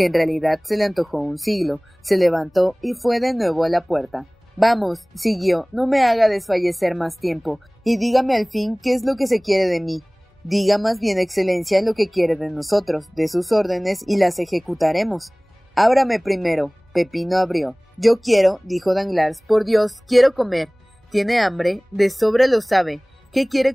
que en realidad se le antojó un siglo, se levantó y fue de nuevo a la puerta. Vamos, siguió, no me haga desfallecer más tiempo, y dígame al fin qué es lo que se quiere de mí. Diga más bien, Excelencia, lo que quiere de nosotros, de sus órdenes, y las ejecutaremos. Ábrame primero. Pepino abrió. Yo quiero, dijo Danglars, por Dios, quiero comer. Tiene hambre, de sobre lo sabe. ¿Qué quiere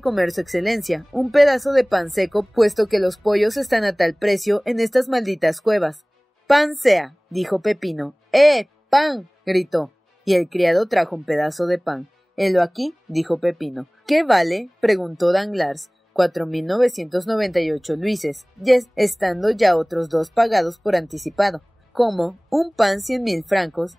comer su excelencia? Un pedazo de pan seco, puesto que los pollos están a tal precio en estas malditas cuevas. Pan sea, dijo Pepino. ¡Eh! ¡Pan! gritó. Y el criado trajo un pedazo de pan. Helo aquí, dijo Pepino. ¿Qué vale? preguntó Danglars. Cuatro mil novecientos noventa y ocho luises, yes, estando ya otros dos pagados por anticipado. ¿Cómo? Un pan cien mil francos.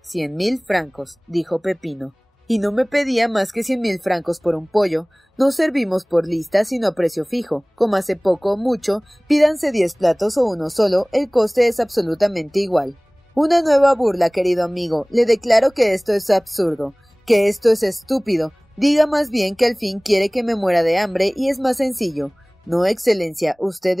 Cien mil francos, dijo Pepino y no me pedía más que cien mil francos por un pollo. No servimos por lista, sino a precio fijo. Como hace poco o mucho, pídanse diez platos o uno solo, el coste es absolutamente igual. Una nueva burla, querido amigo. Le declaro que esto es absurdo, que esto es estúpido. Diga más bien que al fin quiere que me muera de hambre y es más sencillo. No, Excelencia, usted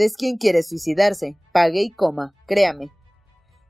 es quien quiere suicidarse. Pague y coma, créame.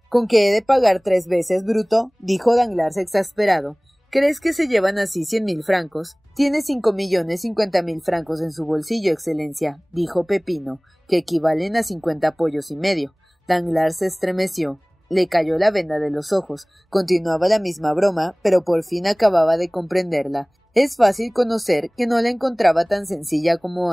¿Con qué he de pagar tres veces, bruto? dijo Danglars exasperado. ¿Crees que se llevan así cien mil francos? Tiene cinco millones cincuenta mil francos en su bolsillo, Excelencia, dijo Pepino, que equivalen a cincuenta pollos y medio. Danglars se estremeció. Le cayó la venda de los ojos. Continuaba la misma broma, pero por fin acababa de comprenderla. Es fácil conocer que no la encontraba tan sencilla como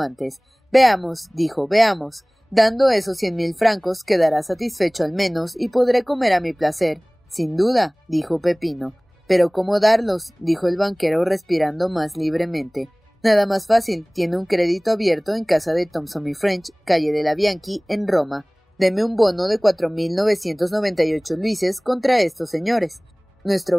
antes. Veamos, dijo, veamos. Dando esos cien mil francos quedará satisfecho al menos y podré comer a mi placer. Sin duda, dijo Pepino. Pero ¿cómo darlos? dijo el banquero respirando más libremente. Nada más fácil, tiene un crédito abierto en casa de Thompson y French, calle de la Bianchi, en Roma. Deme un bono de cuatro mil novecientos noventa y ocho luises contra estos señores. Nuestro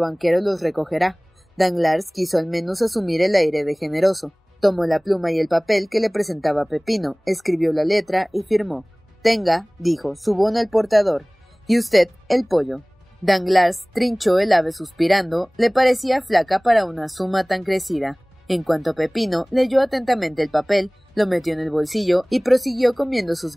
banquero los recogerá. Danglars quiso al menos asumir el aire de generoso. Tomó la pluma y el papel que le presentaba Pepino, escribió la letra y firmó. Tenga, dijo, su bono al portador. Y usted el pollo. Danglars trinchó el ave suspirando, le parecía flaca para una suma tan crecida. En cuanto Pepino leyó atentamente el papel, lo metió en el bolsillo y prosiguió comiendo sus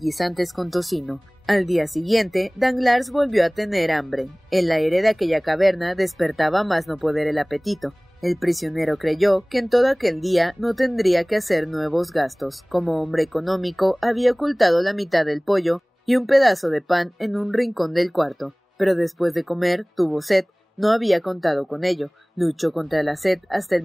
guisantes con tocino. Al día siguiente, Danglars volvió a tener hambre. El aire de aquella caverna despertaba más no poder el apetito. El prisionero creyó que en todo aquel día no tendría que hacer nuevos gastos. Como hombre económico, había ocultado la mitad del pollo y un pedazo de pan en un rincón del cuarto pero después de comer tuvo sed. No había contado con ello. Luchó contra la sed hasta el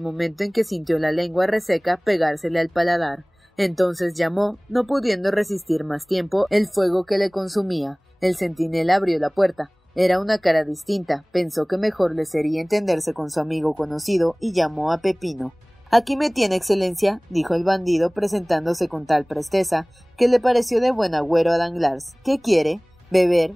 momento en que sintió la lengua reseca pegársele al paladar. Entonces llamó, no pudiendo resistir más tiempo el fuego que le consumía. El centinela abrió la puerta. Era una cara distinta. Pensó que mejor le sería entenderse con su amigo conocido y llamó a Pepino. Aquí me tiene, Excelencia, dijo el bandido presentándose con tal presteza que le pareció de buen agüero a Danglars. ¿Qué quiere? Beber,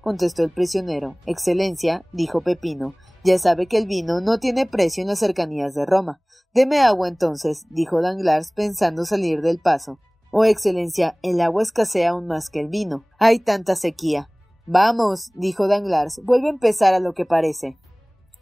contestó el prisionero. Excelencia, dijo Pepino, ya sabe que el vino no tiene precio en las cercanías de Roma. Deme agua entonces, dijo Danglars pensando salir del paso. Oh, Excelencia, el agua escasea aún más que el vino. Hay tanta sequía. Vamos, dijo Danglars, vuelve a empezar a lo que parece.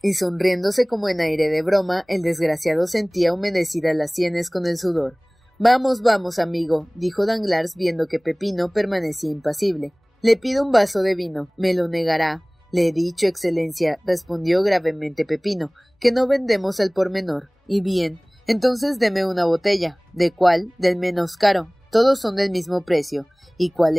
Y sonriéndose como en aire de broma, el desgraciado sentía humedecidas las sienes con el sudor. Vamos, vamos, amigo, dijo Danglars viendo que Pepino permanecía impasible. Le pido un vaso de vino. Me lo negará. Le he dicho, Excelencia, respondió gravemente Pepino, que no vendemos al por menor. Y bien, entonces deme una botella. ¿De cuál? Del menos caro. Todos son del mismo precio. ¿Y cuál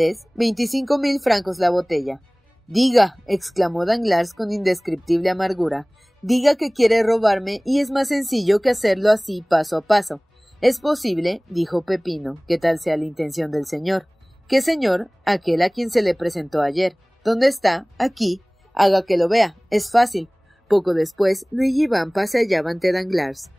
es? Veinticinco mil francos la botella. Diga, exclamó Danglars con indescriptible amargura. Diga que quiere robarme y es más sencillo que hacerlo así paso a paso. Es posible, dijo Pepino, que tal sea la intención del señor. ¿Qué señor? Aquel a quien se le presentó ayer. ¿Dónde está? Aquí. Haga que lo vea. Es fácil. Poco después, Luigi Vampa se hallaba ante Danglars.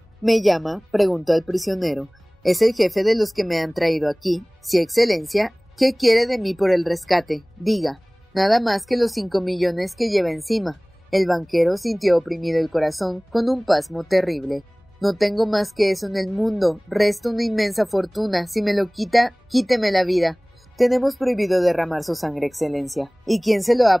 ¿Me llama? preguntó el prisionero. Es el jefe de los que me han traído aquí. Si excelencia, ¿qué quiere de mí por el rescate? Diga. Nada más que los cinco millones que lleva encima. El banquero sintió oprimido el corazón con un pasmo terrible. No tengo más que eso en el mundo. Resta una inmensa fortuna. Si me lo quita, quíteme la vida. Tenemos prohibido derramar su sangre, Excelencia. ¿Y quién se lo ha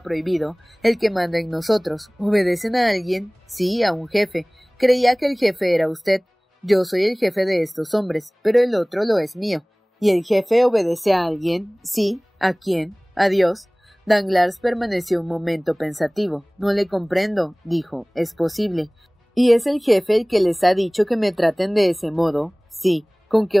prohibido? El que manda en nosotros. ¿Obedecen a alguien? Sí, a un jefe. Creía que el jefe era usted. Yo soy el jefe de estos hombres, pero el otro lo es mío. ¿Y el jefe obedece a alguien? Sí. ¿A quién? ¿A Dios? Danglars permaneció un momento pensativo. No le comprendo, dijo. Es posible. ¿Y es el jefe el que les ha dicho que me traten de ese modo? Sí. ¿Con qué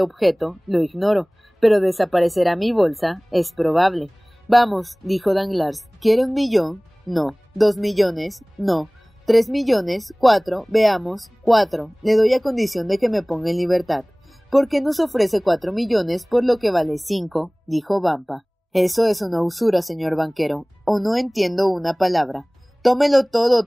objeto? Lo ignoro pero desaparecerá mi bolsa es probable. Vamos, dijo Danglars, ¿quiere un millón? No. ¿Dos millones? No. ¿Tres millones? Cuatro. Veamos. Cuatro. Le doy a condición de que me ponga en libertad. ¿Por qué nos ofrece cuatro millones por lo que vale cinco? dijo Vampa. Eso es una usura, señor banquero, o no entiendo una palabra. Tómelo todo,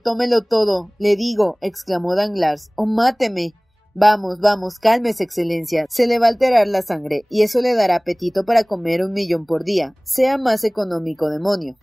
tómelo todo, le digo, exclamó Danglars, o máteme. Vamos, vamos, cálmese, Excelencia. Se le va a alterar la sangre, y eso le dará apetito para comer un millón por día. Sea más económico, demonio.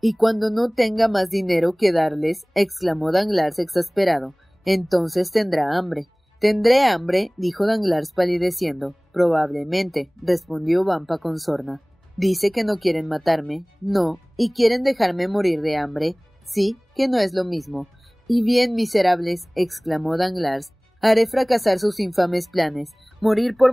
Y cuando no tenga más dinero que darles, exclamó Danglars exasperado, entonces tendrá hambre. Tendré hambre, dijo Danglars palideciendo. Probablemente, respondió Vampa con sorna. Dice que no quieren matarme. No. ¿Y quieren dejarme morir de hambre? Sí, que no es lo mismo. Y bien, miserables, exclamó Danglars, Haré fracasar sus infames planes. Morir por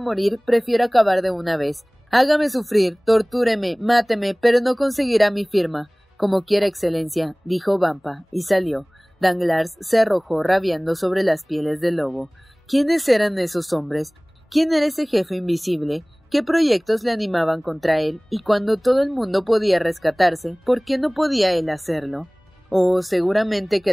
morir, prefiero acabar de una vez. Hágame sufrir, tortúreme, máteme, pero no conseguirá mi firma. Como quiera, Excelencia, dijo Vampa, y salió. Danglars se arrojó rabiando sobre las pieles del lobo. ¿Quiénes eran esos hombres? ¿Quién era ese jefe invisible? ¿Qué proyectos le animaban contra él? Y cuando todo el mundo podía rescatarse, ¿por qué no podía él hacerlo? O seguramente que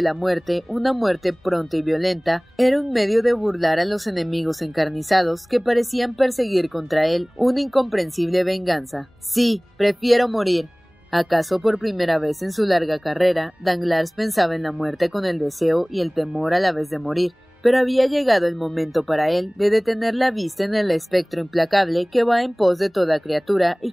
la muerte, una muerte pronta y violenta, era un medio de burlar a los enemigos encarnizados que parecían perseguir contra él una incomprensible venganza. Sí, prefiero morir. ¿Acaso por primera vez en su larga carrera, Danglars pensaba en la muerte con el deseo y el temor a la vez de morir? Pero había llegado el momento para él de detener la vista en el espectro implacable que va en pos de toda criatura y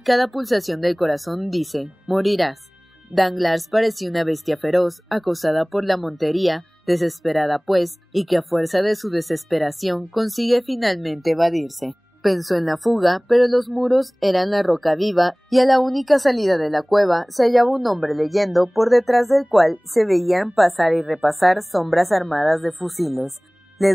cada pulsación del corazón dice morirás. Danglars parecía una bestia feroz, acosada por la montería, desesperada pues, y que a fuerza de su desesperación consigue finalmente evadirse. Pensó en la fuga, pero los muros eran la roca viva, y a la única salida de la cueva se hallaba un hombre leyendo, por detrás del cual se veían pasar y repasar sombras armadas de fusiles. Le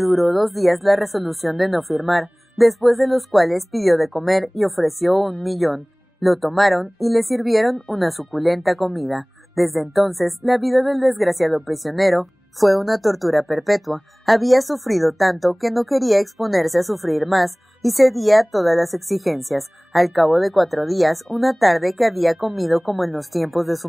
duró dos días la resolución de no firmar, después de los cuales pidió de comer y ofreció un millón, lo tomaron y le sirvieron una suculenta comida. Desde entonces, la vida del desgraciado prisionero fue una tortura perpetua. Había sufrido tanto que no quería exponerse a sufrir más y cedía a todas las exigencias. Al cabo de cuatro días, una tarde que había comido como en los tiempos de su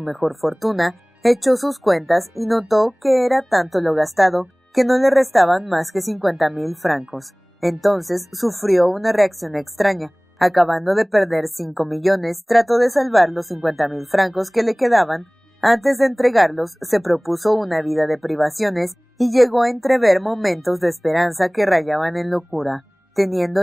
mejor fortuna, echó sus cuentas y notó que era tanto lo gastado que no le restaban más que cincuenta mil francos. Entonces sufrió una reacción extraña. Acabando de perder cinco millones, trató de salvar los cincuenta mil francos que le quedaban. Antes de entregarlos, se propuso una vida de privaciones y llegó a entrever momentos de esperanza que rayaban en locura. Teniendo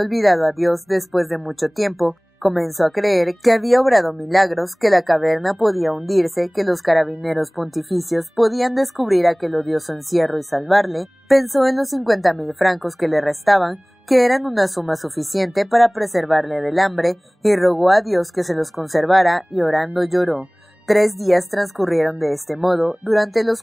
olvidado a Dios después de mucho tiempo, comenzó a creer que había obrado milagros, que la caverna podía hundirse, que los carabineros pontificios podían descubrir aquel odioso encierro y salvarle, pensó en los cincuenta mil francos que le restaban, que eran una suma suficiente para preservarle del hambre, y rogó a Dios que se los conservara, y orando lloró. Tres días transcurrieron de este modo, durante los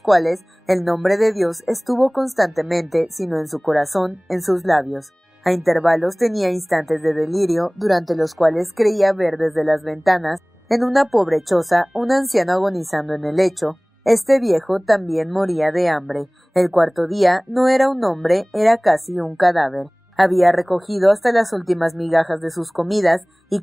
cuales el nombre de Dios estuvo constantemente, sino en su corazón, en sus labios. A intervalos tenía instantes de delirio, durante los cuales creía ver desde las ventanas, en una pobre choza, un anciano agonizando en el lecho. Este viejo también moría de hambre. El cuarto día no era un hombre, era casi un cadáver. Había recogido hasta las últimas migajas de sus comidas y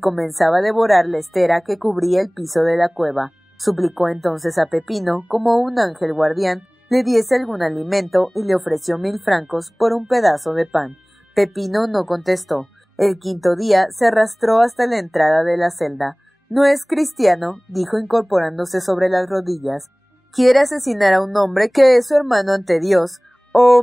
comenzaba a devorar la estera que cubría el piso de la cueva. Suplicó entonces a Pepino, como un ángel guardián, le diese algún alimento y le ofreció mil francos por un pedazo de pan. Pepino no contestó. El quinto día se arrastró hasta la entrada de la celda. No es cristiano, dijo incorporándose sobre las rodillas. Quiere asesinar a un hombre que es su hermano ante Dios. Oh,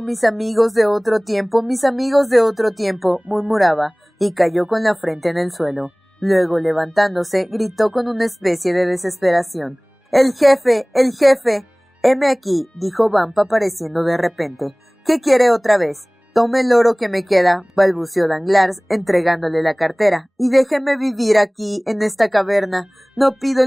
mis amigos de otro tiempo, mis amigos de otro tiempo, murmuraba, y cayó con la frente en el suelo. Luego, levantándose, gritó con una especie de desesperación. El jefe, el jefe. Heme aquí, dijo Vampa apareciendo de repente. ¿Qué quiere otra vez? Tome el oro que me queda, balbuceó Danglars, entregándole la cartera, y déjeme vivir aquí, en esta caverna. No pido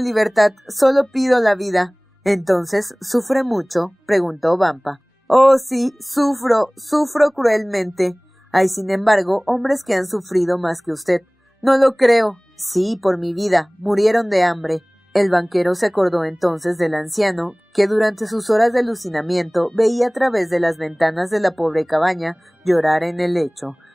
libertad, solo pido la vida. Entonces, ¿sufre mucho? preguntó Vampa. Oh, sí, sufro, sufro cruelmente. Hay, sin embargo, hombres que han sufrido más que usted. No lo creo. Sí, por mi vida, murieron de hambre. El banquero se acordó entonces del anciano, que durante sus horas de alucinamiento veía a través de las ventanas de la pobre cabaña llorar en el lecho.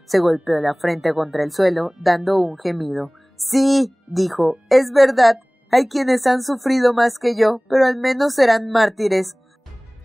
Se golpeó la frente contra el suelo, dando un gemido. Sí, dijo, es verdad. Hay quienes han sufrido más que yo, pero al menos serán mártires.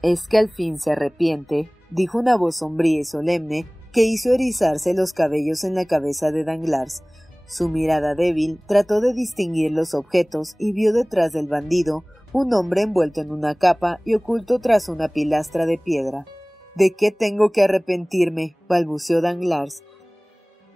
Es que al fin se arrepiente, dijo una voz sombría y solemne, que hizo erizarse los cabellos en la cabeza de Danglars. Su mirada débil trató de distinguir los objetos y vio detrás del bandido un hombre envuelto en una capa y oculto tras una pilastra de piedra. ¿De qué tengo que arrepentirme? balbuceó Danglars.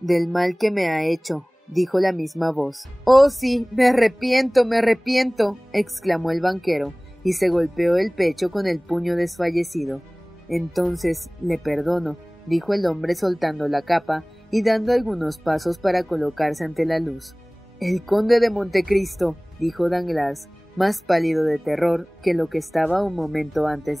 Del mal que me ha hecho, dijo la misma voz. Oh sí, me arrepiento, me arrepiento, exclamó el banquero, y se golpeó el pecho con el puño desfallecido. Entonces le perdono, dijo el hombre soltando la capa y dando algunos pasos para colocarse ante la luz. El conde de Montecristo, dijo Danglars, más pálido de terror que lo que estaba un momento antes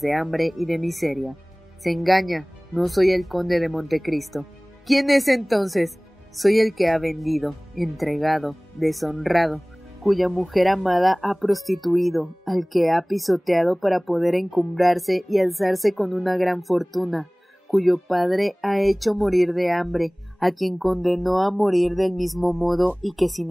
de hambre y de miseria. Se engaña, no soy el conde de Montecristo. ¿Quién es entonces? Soy el que ha vendido, entregado, deshonrado, cuya mujer amada ha prostituido, al que ha pisoteado para poder encumbrarse y alzarse con una gran fortuna, cuyo padre ha hecho morir de hambre, a quien condenó a morir del mismo modo y que sin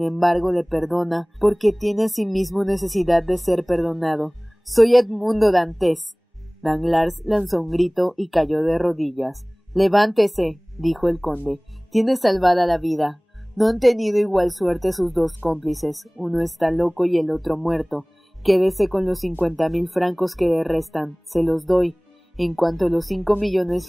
embargo le perdona, porque tiene asimismo necesidad de ser perdonado. Soy Edmundo Dantes. Danglars lanzó un grito y cayó de rodillas. Levántese, dijo el conde. Tiene salvada la vida. No han tenido igual suerte sus dos cómplices. Uno está loco y el otro muerto. Quédese con los cincuenta mil francos que le restan. Se los doy en cuanto los cinco millones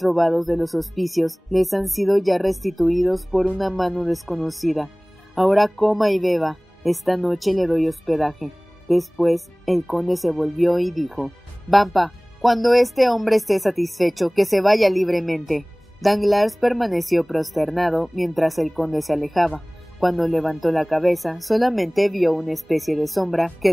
robados de los hospicios les han sido ya restituidos por una mano desconocida. Ahora coma y beba. Esta noche le doy hospedaje. Después el conde se volvió y dijo Vampa, cuando este hombre esté satisfecho, que se vaya libremente. Danglars permaneció prosternado mientras el conde se alejaba. Cuando levantó la cabeza, solamente vio una especie de sombra que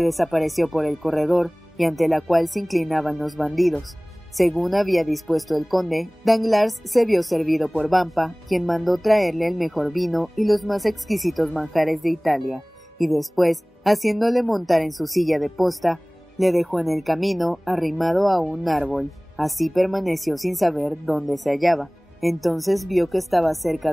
desapareció por el corredor y ante la cual se inclinaban los bandidos. Según había dispuesto el conde, Danglars se vio servido por Vampa, quien mandó traerle el mejor vino y los más exquisitos manjares de Italia, y después, haciéndole montar en su silla de posta, le dejó en el camino arrimado a un árbol. Así permaneció sin saber dónde se hallaba. Entonces vio que estaba cerca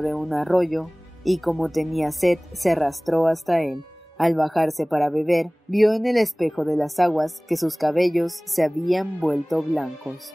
de un arroyo, y como tenía sed, se arrastró hasta él. Al bajarse para beber, vio en el espejo de las aguas que sus cabellos se habían vuelto blancos.